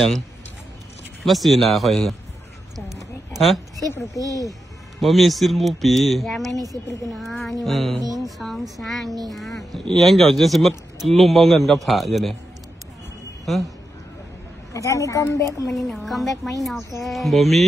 หยังมาสีหนาข่อยหยังฮะสิบรูปีบ่มีสิบรูปียาไม่มีสิบรูปีนะนี่อืวันมหนึ่งสองสามนี่ฮะอิหยังเจ้าจะสิมาลุมเอาเงินกับผาจังได๋ฮะอาจารย์มีคอมแบ็กมันนี่เนาะคอมแบ็กมันนี่เนาะแกบ่มี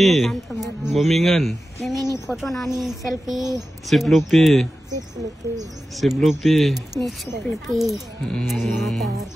บ่มีเงินไม่มีนี่โฟโต้นะนี่เซลฟี่สิบรูปีสิบรูปีสิบรูปีนี่สิบรูปีอืม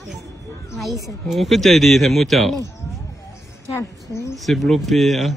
ไงสิโอ้คือใจดีแท้หมู่เจ้า นี่จันสิบรูปีอะ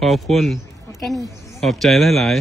ขอบคุณโอเคนี่ขอบใจหลาย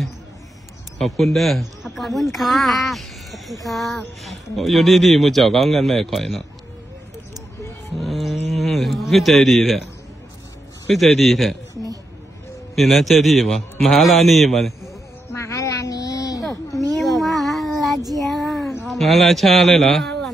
ๆ ขอบคุณเด้อ ขอบคุณค่ะขอบคุณค่ะโอ้อยู่ดีๆหมู่เจ้าก็เอาเงินมาให้ข่อยเนาะอืมคือใจดีแท้คือใจดีแท้นี่นี่นะใจดีบ่มหารานีบ่เนี่ยมหาลานีนี่มหาลาจามหาราชาเลยเหรอ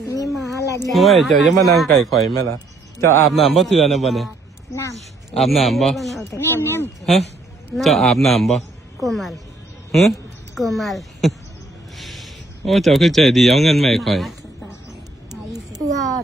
นี่มหาลาจาเฮ้ยเจ้าอย่ามานั่งไก่ข่อยแม่ล่ะเจ้าอาบน้ำบ่เทื่อนะบ่เนี่ ยน้อาบน้ำบ่ำนี่นี่ฮะเจ้าอาบน้ำบ่ Komal. ฮะ Komal. โอ้เจ้าคือใจดีเอาเงินมาให้ข่อย Wah,